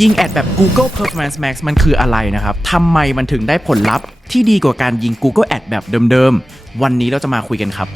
ยิงแอดแบบ Google Performance Max มันคืออะไรนะครับ ทำไมมันถึงได้ผลลัพธ์ที่ดีกว่าการยิง Google Ad แบบเดิมๆ วันนี้เราจะมาคุยกันครับ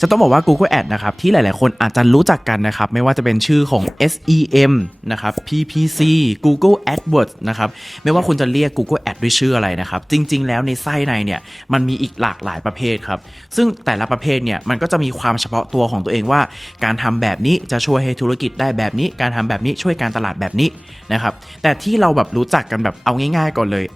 จะต้องบอกว่า Google Ad นะครับที่หลาย ๆ คนอาจจะรู้จักกันนะครับไม่ว่าจะเป็นชื่อของ SEM นะครับ PPC Google AdWords นะครับไม่ว่าคุณจะเรียก Google Ad ด้วยชื่ออะไรนะครับจริง ๆ แล้วในไส้ในเนี่ยมันมีอีกหลากหลายประเภทครับซึ่งแต่ละประเภทเนี่ยมันก็จะมีความเฉพาะตัวของตัวเองว่า การทำแบบนี้จะช่วยให้ธุรกิจได้แบบนี้ การทำแบบนี้ช่วยการตลาดแบบนี้นะครับแต่ที่เราแบบรู้จักกันแบบเอาง่าย ๆ ก่อนเลย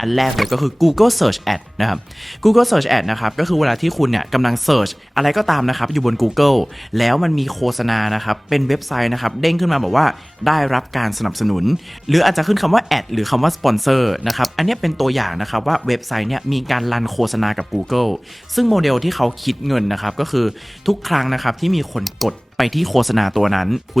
อันแรกเลยก็คือ Google Search Ad นะครับ Google Search Ad นะครับก็คือเวลาที่คุณเนี่ยกำลัง Search อะไรก็ตามนะครับอยู่บน Google แล้วมันมีโฆษณานะครับเป็นเว็บไซต์นะครับเด้งขึ้นมาบอกว่าได้รับการสนับสนุน หรืออาจจะขึ้นคำว่า Ad หรือคำว่า Sponsor นะครับอันนี้เป็นตัวอย่างนะครับว่าเว็บไซต์เนี่ยมีการรันโฆษณากับ Google ซึ่งโมเดลที่เขาคิดเงินนะครับก็คือทุกครั้งนะครับที่มีคนกดไปที่โฆษณาตัวนั้น คุ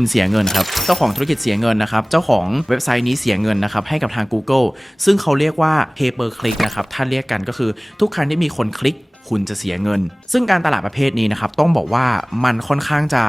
ณเสียเงินครับ เจ้าของธุรกิจเสียเงินนะครับ เจ้าของเว็บไซต์นี้เสียเงินนะครับ ให้กับทาง Google ซึ่งเขาเรียกว่า pay per click นะครับ ถ้าเรียกกันก็คือทุกครั้งที่มีคนคลิก คุณจะเสียเงิน ซึ่งการตลาดประเภทนี้นะครับ ต้องบอกว่ามันค่อนข้างจะ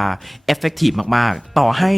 เอฟเฟกตีฟมาก ๆ ต่อให้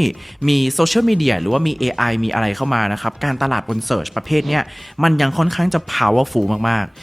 มีโซเชียลมีเดียหรือว่ามี AI มีอะไรเข้ามานะครับ การตลาดบนเซิร์ชประเภทเนี้ยมันยังค่อนข้างจะ powerful มาก ๆ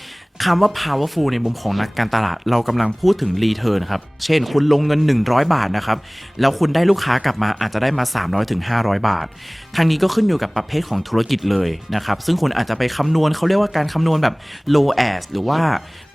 คำว่า powerful ในมุมของนักการตลาดเรากำลังพูดถึง return ครับ เช่นคุณลงเงิน 100 บาทนะครับ แล้วคุณได้ลูกค้ากลับมาอาจจะได้มา300ถึง500 บาท ทางนี้ก็ขึ้นอยู่กับประเภทของธุรกิจเลยนะครับ ซึ่งคุณอาจจะไปคำนวณเขาเรียกว่าการคำนวณแบบ low as หรือว่า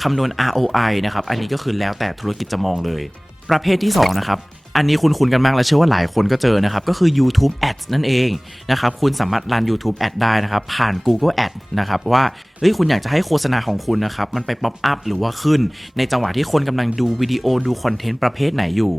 คำนวณ ROI นะครับ อันนี้ก็คือแล้วแต่ธุรกิจจะมองเลย ประเภทที่2นะครับ อันนี้คุณคุ้นกันมากและเชื่อว่าหลายคนก็เจอนะครับ ก็คือ YouTube Ads นั่นเองนะครับคุณสามารถรัน YouTube Ad ได้นะครับ ผ่าน Google Ad นะครับว่าเฮ้ยคุณอยากจะให้โฆษณาของคุณนะครับ มันไปป๊อปอัพหรือว่าขึ้น ในจังหวะที่คนกำลังดูวิดีโอดูคอนเทนต์ประเภทไหนอยู่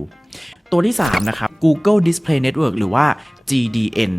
ตัวที่ 3 นะครับ Google Display Network หรือว่า GDN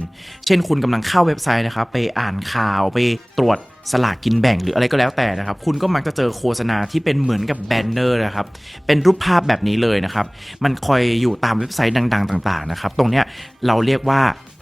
เช่นคุณกำลังเข้าเว็บไซต์นะครับ ไปอ่านข่าวไปตรวจ สลากกินแบ่งหรืออะไรก็แล้วแต่นะครับ คุณก็มักจะเจอโฆษณาที่เป็นเหมือนกับแบนเนอร์นะครับ เป็นรูปภาพแบบนี้เลยนะครับ มันคอยอยู่ตามเว็บไซต์ดัง ๆ ต่างๆนะครับ ตรงเนี้ยเราเรียกว่า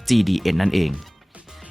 GDN นั่นเอง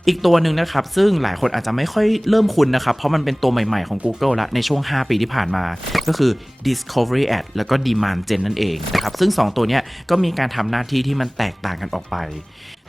อีกตัวหนึ่งนะครับ ซึ่งหลายคนอาจจะไม่ค่อยเริ่มคุ้นนะครับ เพราะมันเป็นตัวใหม่ๆของ Google ละในช่วง 5 ปีที่ผ่านมา ก็คือ Discovery Ad แล้วก็ Demand Gen นั่นเองนะครับ ซึ่ง 2 ตัวนี้ก็มีการทำหน้าที่ที่มันแตกต่างกันออกไป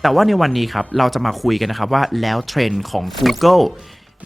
แต่ว่าในวันนี้ครับ เราจะมาคุยกันนะครับว่าแล้วเทรนด์ของ Google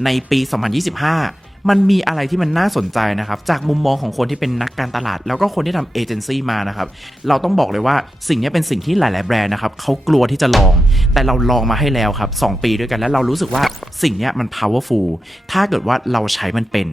ในปี 2025 มันมีอะไรที่มันน่าสนใจนะครับ จากมุมมองของคนที่เป็นนักการตลาด แล้วก็คนที่ทำเอเจนซี่มานะครับ เราต้องบอกเลยว่าสิ่งนี้เป็นสิ่งที่หลาย ๆ แบรนด์นะครับเขากลัวที่จะลอง แต่เราลองมาให้แล้วครับ 2 ปีด้วยกันแล้วเรารู้สึกว่าสิ่งนี้มัน powerful ถ้าเกิดว่าเราใช้มันเป็น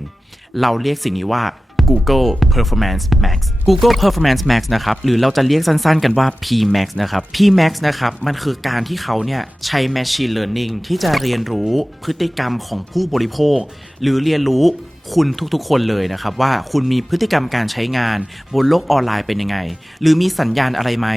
เราเรียกสิ่งนี้ว่า Google Performance Max Google Performance Max นะครับ หรือเราจะเรียกสั้นๆกันว่า PMax นะครับ PMax นะครับ มันคือการที่เขาเนี่ยใช้ Machine Learning ที่จะเรียนรู้พฤติกรรมของผู้บริโภค หรือเรียนรู้ คุณทุกๆ คนเลยนะครับ ว่าคุณมีพฤติกรรมการใช้งานบนโลกออนไลน์เป็นยังไง หรือมีสัญญาณอะไรไหม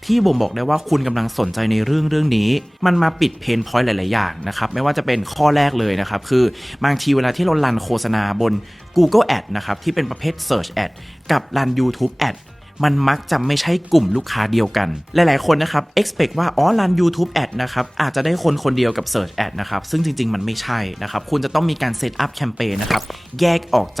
ที่บ่งบอกได้ว่าคุณกำลังสนใจในเรื่องเรื่องนี้ มันมาปิดเพนพอยต์หลาย ๆ อย่างนะครับไม่ว่าจะเป็นข้อแรกเลยนะครับ คือบางทีเวลาที่เรารันโฆษณาบน Google Ad นะครับที่เป็นประเภท Search Ad กับรัน YouTube Ad มันมักจะไม่ใช่กลุ่มลูกค้าเดียวกัน หลายๆคนนะครับ expect ว่าอ๋อรัน YouTube Ad นะครับอาจจะได้คนคนเดียวกับ Search Ad นะครับซึ่งจริง ๆ มันไม่ใช่นะครับคุณจะต้องมีการเซตอัพแคมเปญนะครับแยกออกจ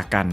ากกัน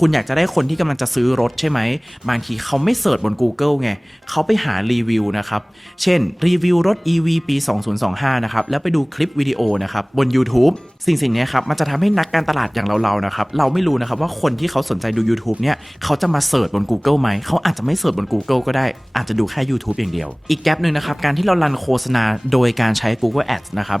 คุณอยากจะได้คนที่กำลังจะซื้อรถใช่ไหม บางทีเขาไม่เสิร์ชบน Google ไงเขาไปหารีวิวนะครับเช่นรีวิวรถ EV ปี 2025 นะครับแล้วไปดูคลิปวิดีโอนะครับบน YouTube สิ่งสิ่งนี้ครับมันจะทำให้นักการตลาดอย่างเราๆนะครับเราไม่รู้นะครับว่าคนที่เขาสนใจดู YouTube เนี่ยเขาจะมาเสิร์ชบน Google ไหมเขาอาจจะไม่เสิร์ชบน Google ก็ได้ อาจจะดูแค่ YouTube อย่างเดียว อีกแกลบหนึ่งนะครับ การที่เรารันโฆษณาโดยการใช้ Google Ads นะครับ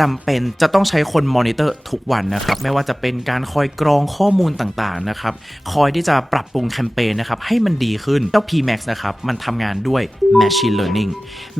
จำเป็นจะต้องใช้คนมอนิเตอร์ทุกวันนะครับ ไม่ว่าจะเป็นการคอยกรองข้อมูลต่างๆนะครับ คอยที่จะปรับปรุงแคมเปญนะครับ ให้มันดีขึ้น เจ้า PMax นะครับ มันทำงานด้วย Machine Learning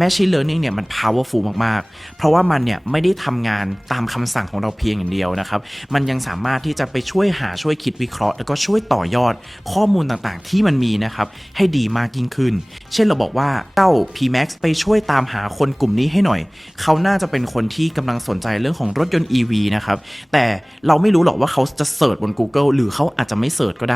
Machine Learning เนี่ยมัน powerful มากๆ เพราะว่ามันเนี่ยไม่ได้ทำงานตามคำสั่งของเราเพียงอย่างเดียวนะครับ มันยังสามารถที่จะไปช่วยหาช่วยคิดวิเคราะห์ แล้วก็ช่วยต่อยอดข้อมูลต่างๆ ที่มันมีนะครับให้ดีมากยิ่งขึ้น เช่นเราบอกว่าเจ้า PMax ไปช่วยตามหาคนกลุ่มนี้ให้หน่อย เขาน่าจะเป็นคนที่กำลังสนใจเรื่องของรถยนต์ EV นะครับ แต่เราไม่รู้หรอกว่าเขาจะเสิร์ชบน Google หรือเขาอาจจะไม่เสิร์ชก็ไ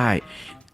ด้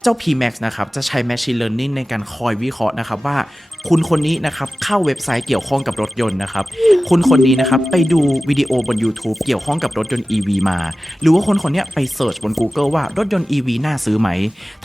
เจ้า PMax นะครับ จะใช้ Machine Learning ในการคอยวิเคราะห์นะครับว่า คุณคนนี้นะครับเข้าเว็บไซต์เกี่ยวข้องกับรถยนต์นะครับ คุณคนนี้นะครับไปดูวิดีโอบน YouTube เกี่ยวข้องกับรถยนต์ EV มา หรือว่าคนคนนี้ไปเสิร์ชบน Google ว่ารถยนต์ EV น่าซื้อไหม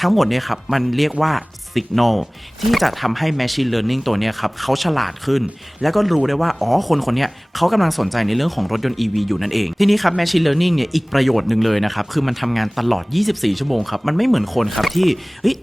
ทั้งหมดเนี่ยครับมันเรียกว่า Signal ที่จะทำให้ Machine Learning ตัวเนี้ยครับเขาฉลาดขึ้น แล้วก็รู้ได้ว่าอ๋อคนคนนี้เขากำลังสนใจในเรื่องของรถยนต์ EV อยู่นั่นเอง ทีนี้ครับ Machine Learning เนี่ยอีกประโยชน์หนึ่งเลยนะครับคือมันทำงานตลอด 24 ชั่วโมงครับมันไม่เหมือนคนครับที่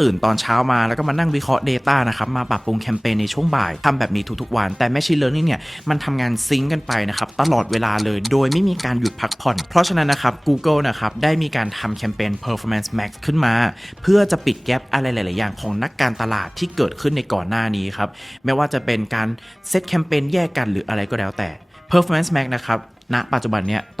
ตื่นตอนเช้ามาแล้วก็มานั่งวิเคราะห์ Data นะครับมาปรับปรุงแคมเปญในช่วงบ่ายทำแบบนี้ทุกๆวัน แต่ Machine Learning เนี่ยมันทำงานซิงกันไปนะครับตลอดเวลาเลยโดยไม่มีการหยุดพักผ่อน เพราะฉะนั้นนะครับ Google นะครับได้มีการทำแคมเปญ Performance Max ขึ้นมา เพื่อจะปิดแกลบอะไรหลายๆอย่างของนักการตลาดที่เกิดขึ้นในก่อนหน้านี้ครับไม่ว่าจะเป็นการเซตแคมเปญแยกกันหรืออะไรก็แล้วแต่ Performance Max นะครับ ณปัจจุบันเนี้ยต้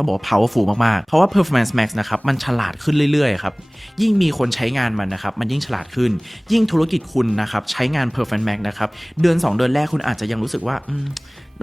องบอกว่า powerful มาก ๆ เพราะว่า performance max นะครับ มันฉลาดขึ้นเรื่อย ๆ ครับ ยิ่งมีคนใช้งานมันนะครับ มันยิ่งฉลาดขึ้น ยิ่งธุรกิจคุณนะครับ ใช้งาน performance max นะครับ เดือน 2 เดือนแรกคุณอาจจะยังรู้สึกว่า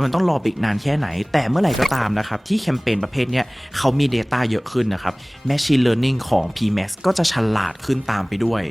มันต้องรออีกนานแค่ไหน แต่เมื่อไหร่ก็ตามนะครับ ที่แคมเปญประเภทเนี้ยเขามี Data เยอะขึ้นนะครับ machine learning ของ PMax ก็จะฉลาดขึ้นตามไปด้วย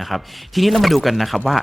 นะครับทีนี้เรามาดูกันนะครับว่า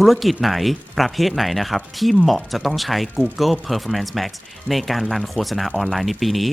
ธุรกิจไหนประเภทไหนนะครับ ที่เหมาะจะต้องใช้ Google Performance Max ในการรันโฆษณาออนไลน์ในปีนี้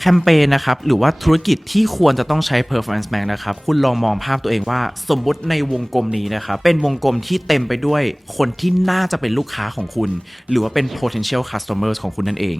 แคมเปญนะครับ หรือว่าธุรกิจที่ควรจะต้องใช้ Performance Max นะครับ คุณลองมองภาพตัวเองว่าสมมุติในวงกลมนี้นะครับ เป็นวงกลมที่เต็มไปด้วยคนที่น่าจะเป็นลูกค้าของคุณ หรือว่าเป็น potential customers ของคุณนั่นเอง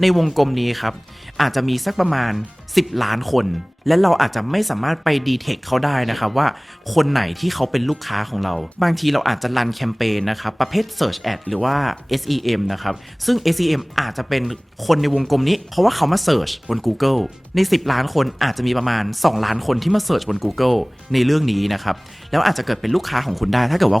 ในวงกลมนี้ครับ อาจจะมีสักประมาณ 10 ล้านคน และเราอาจจะไม่สามารถไปดีเทคเขาได้นะครับว่าคนไหนที่เขาเป็นลูกค้าของเรา บางทีเราอาจจะรันแคมเปญนะครับ ประเภท Search Ad หรือว่า SEM นะครับ ซึ่ง SEM อาจจะเป็นคนในวงกลมนี้ เพราะว่าเขามา Search บน Google ใน 10 ล้านคนอาจจะมีประมาณ 2 ล้านคนที่มา Search บน Google ในเรื่องนี้นะครับ แล้วอาจจะเกิดเป็นลูกค้าของคุณได้ ถ้าเกิดว่า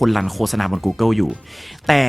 คุณรันโฆษณาบน Google อยู่ แต่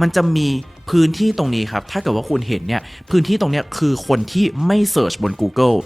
มันจะมีพื้นที่ตรงนี้ครับ ถ้าเกิดว่าคุณเห็นเนี่ย พื้นที่ตรงเนี้ยคือคนที่ไม่เสิร์ชบน Google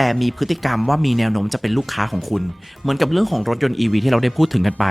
แต่มีพฤติกรรมว่ามีแนวโน้มจะเป็นลูกค้าของคุณ เหมือนกับเรื่องของรถยนต์ EV ที่เราได้พูดถึงกันไป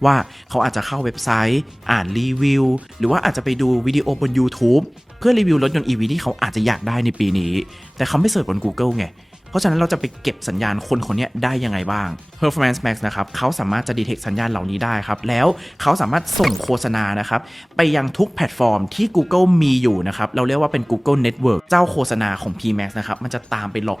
ว่าเขาอาจจะเข้าเว็บไซต์ อ่านรีวิว หรือว่าอาจจะไปดูวิดีโอบน YouTube เพื่อรีวิวรถยนต์ EV ที่เขาอาจจะอยากได้ในปีนี้ แต่เขาไม่เสิร์ชบน Google ไง เพราะฉะนั้นเราจะไปเก็บสัญญาณคนคนนี้ได้ยังไงบ้าง Performance Max นะครับเขาสามารถจะ detect สัญญาณเหล่านี้ได้ครับ แล้วเขาสามารถส่งโฆษณานะครับ ไปยังทุกแพลตฟอร์มที่ Google มีอยู่นะครับ เราเรียกว่าเป็น Google Network เจ้าโฆษณาของ PMax นะครับ มันจะตามไปหลอก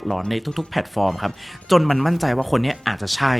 หลอนในทุกๆ แพลตฟอร์มครับ จนมันมั่นใจว่าคนนี้อาจจะใช่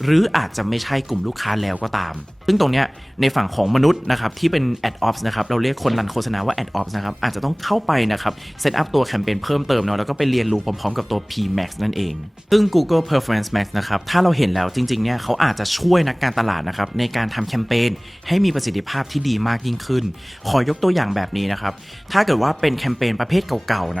หรืออาจจะไม่ใช่กลุ่มลูกค้าแล้วก็ตาม ซึ่งตรงเนี้ยในฝั่งของมนุษย์นะครับที่เป็น Ad Ops นะครับเราเรียกคนรันโฆษณาว่า Ad Ops นะครับอาจจะต้องเข้าไปนะครับเซตอัพตัวแคมเปญเพิ่มเติมเนาะแล้วก็ไปเรียนรู้พร้อมๆ กับตัว PMax นั่นเอง ซึ่ง Google Performance Max นะครับ ถ้าเราเห็นแล้วจริงๆเนี่ยเขาอาจจะช่วยนักการตลาดนะครับในการทำแคมเปญให้มีประสิทธิภาพที่ดีมากยิ่งขึ้น ขอยกตัวอย่างแบบนี้นะครับ ถ้าเกิดว่าเป็นแคมเปญประเภทเก่าๆน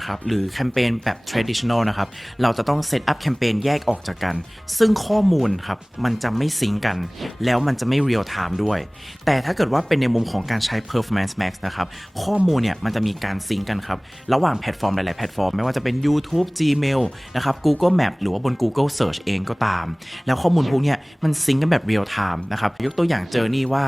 ะครับหรือแคมเปญแบบ traditional นะครับเราจะต้องเซตอัพแคมเปญแยกออกจากกัน ซึ่งข้อมูลครับมันจะไม่ซิงกัน แล้วมันจะไม่ real time ด้วย แต่ถ้าเกิดว่าเป็นในมุมของการใช้ performance max นะครับข้อมูลเนี่ยมันจะมีการซิงก์กันครับระหว่างแพลตฟอร์มหลายๆแพลตฟอร์มไม่ว่าจะเป็น YouTube Gmail นะครับ Google Map หรือว่าบน Google Search เองก็ตาม แล้วข้อมูลพวกนี้มันซิงก์กันแบบ real time นะครับ ยกตัวอย่างเจอนี่ว่า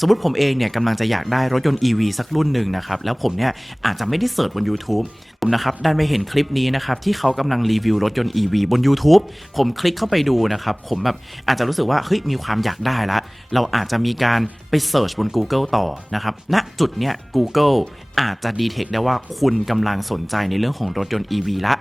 สมมติผมเองเนี่ยกำลังจะอยากได้รถยนต์ EV สักรุ่นหนึ่งนะครับ แล้วผมเนี่ยอาจจะไม่ได้เสิร์ชบน YouTube ผมนะครับดันไปเห็นคลิปนี้นะครับ ที่เขากำลังรีวิวรถยนต์ EV บน YouTube ผมคลิกเข้าไปดูนะครับ ผมแบบอาจจะรู้สึกว่าเฮ้ยมีความอยากได้ละ เราอาจจะมีการไปเสิร์ชบน Google ต่อนะครับณจุดเนี้ย Google อาจจะดีเทคได้ว่าคุณกำลังสนใจในเรื่องของรถยนต์ EV ละ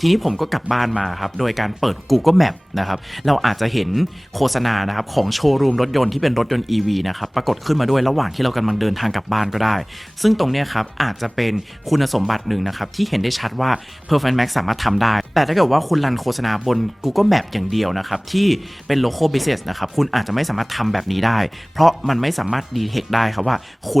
ทีนี้ผมก็กลับบ้านมาครับ โดยการเปิด Google Map นะครับ เราอาจจะเห็นโฆษณานะครับของโชว์รูมรถยนต์ที่เป็นรถยนต์ EV นะครับ ปรากฏขึ้นมาด้วยระหว่างที่เรากำลังเดินทางกลับบ้านก็ได้ ซึ่งตรงนี้ครับอาจจะเป็นคุณสมบัติหนึ่งนะครับที่เห็นได้ชัดว่า Performance Max สามารถทำได้ แต่ถ้าเกิดว่าคุณรันโฆษณาบน Google Map อย่างเดียวนะครับที่เป็น local business นะครับคุณอาจจะไม่สามารถทำแบบนี้ได้ เพราะมันไม่สามารถดีเทคได้ครับว่าคุ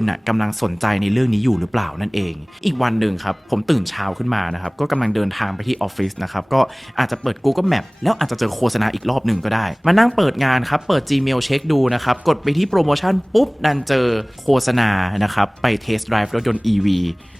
ณอะกำลังสนใจในเรื่องนี้อยู่หรือเปล่านั่นเอง อีกวันหนึ่งครับผมตื่นเช้าขึ้นมานะครับก็กำลังเดินทางไปที่ออฟฟิศนะครับก็อาจจะเปิด Google Map แล้วอาจจะเจอโฆษณาอีกรอบหนึ่งก็ได้ มานั่งเปิดงานครับเปิด Gmail เช็คดูนะครับกดไปที่โปรโมชั่นปุ๊บดันเจอโฆษณานะครับไปเทสต์ไดรฟ์รถยนต์ EV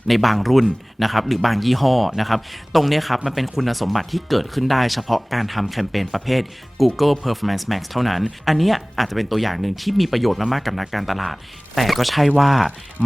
ในบางรุ่น นะครับหรือบางยี่ห้อนะครับตรงนี้ครับมันเป็นคุณสมบัติที่เกิดขึ้นได้เฉพาะการทำแคมเปญประเภท Google Performance Max เท่านั้น อันนี้อาจจะเป็นตัวอย่างหนึ่งที่มีประโยชน์มากๆกับนักการตลาด แต่ก็ใช่ว่า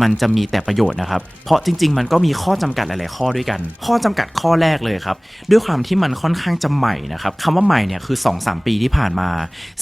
มันจะมีแต่ประโยชน์นะครับ เพราะจริง ๆ มันก็มีข้อจำกัดหลาย ๆ ข้อด้วยกัน ข้อจำกัดข้อแรกเลยครับ ด้วยความที่มันค่อนข้างจะใหม่นะครับคำว่าใหม่เนี่ยคือ 2-3 ปีที่ผ่านมา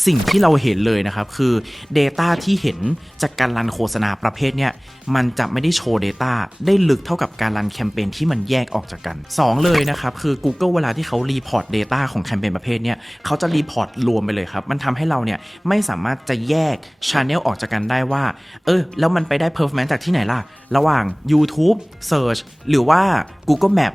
สิ่งที่เราเห็นเลยนะครับคือ Data ที่เห็นจากการรันโฆษณาประเภทเนี่ยมันจะไม่ได้โชว์ Data ได้ลึกเท่ากับการรันแคมเปญที่มันแยกออกจากกัน 2 เลยนะครับคือ Google เวลาที่เขารีพอร์ต Data ของแคมเปญประเภทเนี่ยเขาจะรีพอร์ตรวมไปเลยครับ มันทำให้เราเนี่ยไม่สามารถจะแยก Channel ออกจากกันได้ว่า เออ แล้วมันไปได้ performance จากที่ไหนล่ะ ระหว่าง YouTube Search หรือว่า Google Map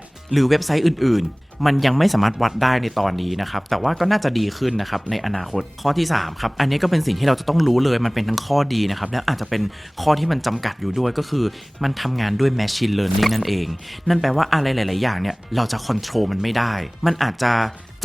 หรือเว็บไซต์อื่นๆ มันยังไม่สามารถวัดได้ในตอนนี้นะครับ แต่ว่าก็น่าจะดีขึ้นนะครับในอนาคตข้อที่3ครับอันนี้ก็เป็นสิ่งที่เราจะต้องรู้เลยมันเป็นทั้งข้อดีนะครับและอาจจะเป็นข้อที่มันจำกัดอยู่ด้วยก็คือ มันทำงานด้วย Machine Learning นั่นเอง นั่นแปลว่าอะไรหลาย ๆ อย่างเนี่ยเราจะควบคุมมันไม่ได้ มันอาจจะ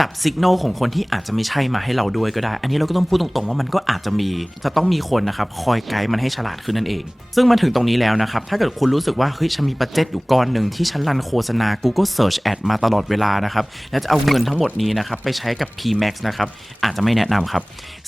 จับสัญญาณของคนที่อาจจะไม่ใช่มาให้เราด้วยก็ได้ อันนี้เราก็ต้องพูดตรงๆว่ามันก็อาจจะมี จะต้องมีคนนะครับคอยไกด์มันให้ฉลาดขึ้นนั่นเอง ซึ่งมาถึงตรงนี้แล้วนะครับ ถ้าเกิดคุณรู้สึกว่าเฮ้ยฉันมีบัตเจ็ตอยู่ก้อนหนึ่งที่ฉันรันโฆษณา Google Search Ad มาตลอดเวลานะครับ แล้วจะเอาเงินทั้งหมดนี้นะครับไปใช้กับ PMax นะครับ อาจจะไม่แนะนำครับ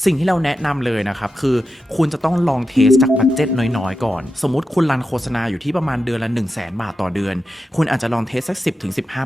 สิ่งที่เราแนะนำเลยนะครับ คือคุณจะต้องลองเทสจากบัตเจ็ตน้อยๆ ก่อน สมมติคุณรันโฆษณาอยู่ที่ประมาณเดือนละ 1 0 0 0 0แบาทต่อเดือน คุณอาจจะลองเทสสัก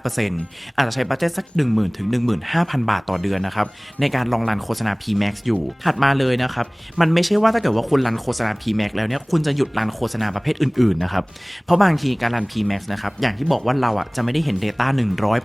10-15%อาจจะใช้บัตเจ็ตสัก 1 0,000ถึง5,000 บาทต่อเดือนนะครับ ในการลองรันโฆษณา PMax อยู่ ถัดมาเลยนะครับ มันไม่ใช่ว่าถ้าเกิดว่าคุณรันโฆษณา PMax แล้วเนี่ยคุณจะหยุดรันโฆษณาประเภทอื่นๆนะครับ เพราะบางทีการรัน PMax นะครับ อย่างที่บอกว่าเราอะจะไม่ได้เห็น Data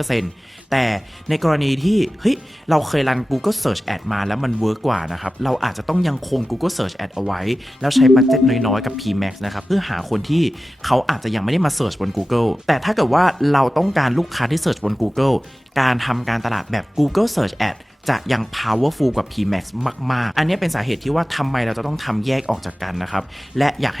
100%แต่ในกรณีที่เฮ้ยเราเคยรัน Google Search Ad มาแล้วมันเวิร์กกว่านะครับเราอาจจะต้องยังคง Google Search Ad เอาไว้ แล้วใช้บัตเจ็ตน้อยๆกับ PMax นะครับเพื่อหาคนที่เขาอาจจะยังไม่ได้มา Search บน Google แต่ถ้าเกิดว่าเราต้องการลูกค้าที่ Search บน Google การทำการตลาดแบบ Google Search Ad จะยัง powerful กว่า PMax มาก ๆ อันนี้เป็นสาเหตุที่ว่าทำไมเราจะต้องทำแยกออกจากกันนะครับ และอยากใ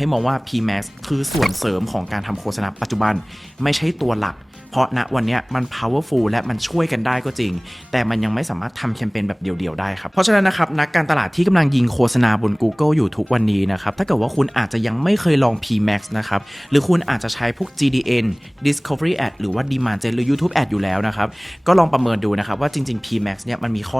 ห้มองว่า PMax คือส่วนเสริมของการทำโฆษณาปัจจุบัน ไม่ใช่ตัวหลัก เพราะณวันนี้มัน powerful และมันช่วยกันได้ก็จริง แต่มันยังไม่สามารถทำแคมเปญแบบเดี่ยวๆได้ครับเพราะฉะนั้นนะครับนักการตลาดที่กำลังยิงโฆษณาบน Google อยู่ทุกวันนี้นะครับถ้าเกิดว่าคุณอาจจะยังไม่เคยลอง PMax นะครับหรือคุณอาจจะใช้พวก GDN Discovery Ad หรือว่า Demand Gen หรือ YouTube Ad อยู่แล้วนะครับก็ลองประเมินดูนะครับว่าจริง ๆ PMax เนี่ยมันมีข้อ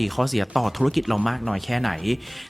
ดีข้อเสียต่อธุรกิจเรามากน้อยแค่ไหน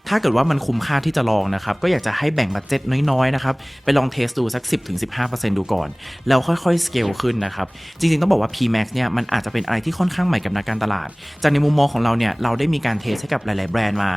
ถ้าเกิดว่ามันคุ้มค่าที่จะลองนะครับก็อยากจะให้แบ่งบัตเจ็ตน้อยๆนะครับไปลองเทสดูสัก 10-15%ดูก่อนแล้วค่อยๆสเกลขึ้นนะครับจจริงๆ ต้องบอกว่า PMax เนี่ยมันอาจจะเป็นอะไรที่ค่อนข้างใหม่กับนักการตลาด จากในมุมมองของเราเนี่ยเราได้มีการเทสให้กับหลาย ๆ แบรนด์มา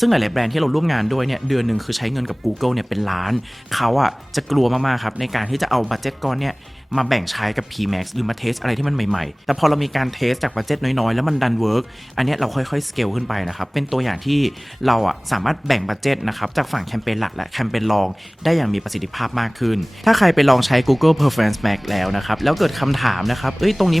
ซึ่งหลาย ๆ แบรนด์ที่เราร่วมงานด้วยเนี่ยเดือนหนึ่งคือใช้เงินกับ Google เนี่ยเป็นล้าน เขาอะจะกลัวมาก ๆ ครับในการที่จะเอาบัตเจ็ตก้อนเนี่ย มาแบ่งใช้กับ PMax หรือมาเทสอะไรที่มันใหม่ๆ แต่พอเรามีการเทสจากบัตเจ็ตน้อยๆ แล้วมันดันเวิร์กอันนี้เราค่อยๆสเกลขึ้นไปนะครับเป็นตัวอย่างที่เราอะสามารถแบ่งบัตเจ็ตนะครับจากฝั่งแคมเปญหลักและแคมเปญรอง ได้อย่างมีประสิทธิภาพมากขึ้น ถ้าใครไปลองใช้ Google Performance Max แล้วนะครับแล้วเกิดคำถามนะครับเอ้ยตรงนี้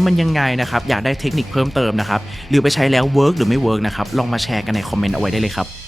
มันยังไงนะครับอยากได้เทคนิคเพิ่มเติมนะครับหรือไปใช้แล้วเวิร์กหรือไม่เวิร์กนะครับลองมาแชร์กันในคอมเมนต์เอาไว้ได้เลยครับ